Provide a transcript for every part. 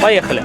Поехали.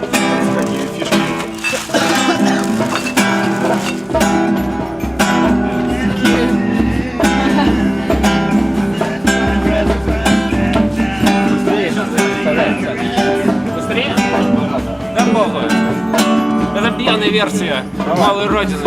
Это пьяная версия малой родины.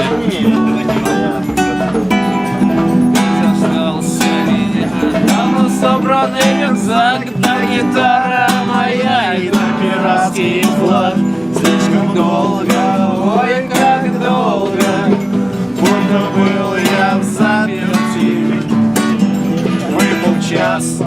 Собранный рюкзак, да гитара моя и долго, ой, как долго, будто был я в заперти. Выпал час,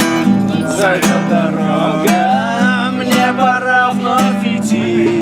зовет дорога, мне пора вновь идти.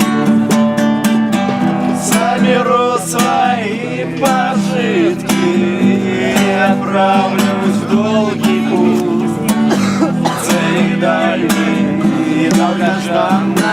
Соберу свои пожитки и отправлюсь в долгий путь. Цели дальней и долгожданной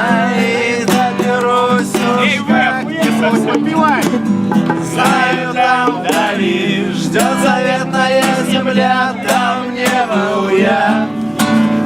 земля, там был я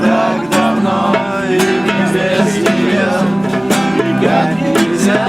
так давно и без тебя. Как нельзя,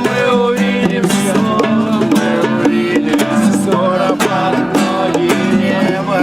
мы увидимся снова, мы увидимся скоро под неба.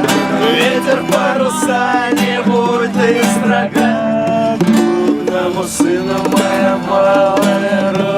Ветер паруса, не будь ты строга, Кудому сына моя малая.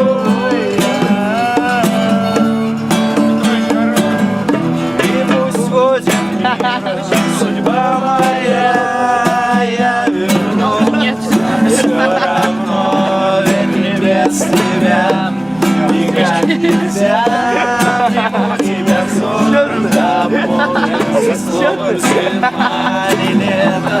Тебя сон дополнился словом зима и лето.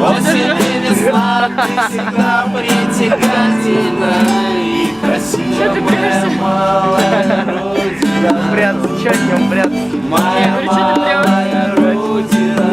Осень и весна, ты всегда притягательна и красивая малая родина. Прятаться, что от него прятаться? Моя малая родина.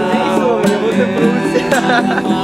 Чем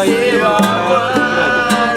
очень сильно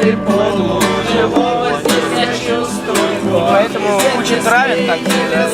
И полуживого здесь я чувствую Поэтому очень травят так.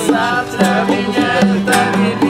Завтра меня так не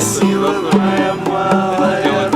Сила моя малая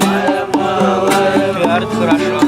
Моя малая Пиарит хорошо.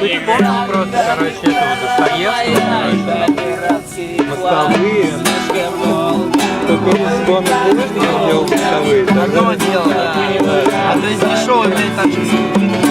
Помнишь просто, короче, этого Достоевского, мостовые, только булочник делал мостовые. Одно дело, да. А то есть дешевый, блядь, так же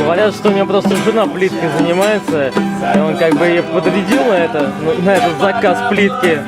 Говорят, что у меня просто жена плиткой занимается, и он как бы ее подрядил на это, ну, на этот заказ плитки.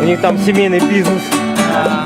У них там семейный бизнес.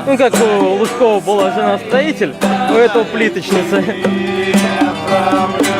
Ну, как у Лужкова была жена-строитель, у этого плиточница.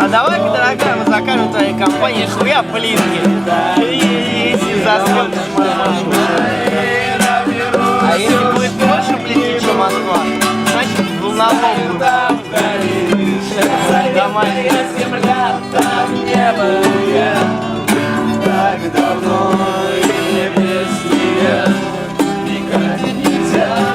А давай-ка, дорогая, мы закажем твоей компании хуя плитки. И, и засрем А если будет больше плитки, чем Москва, значит, волновом Домашний.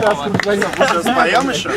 Сейчас споем еще?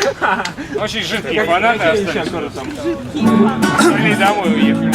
Очень жидкие фанаты остались. Или домой уехали.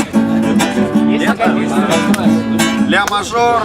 Ля мажор.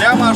Ля мажор.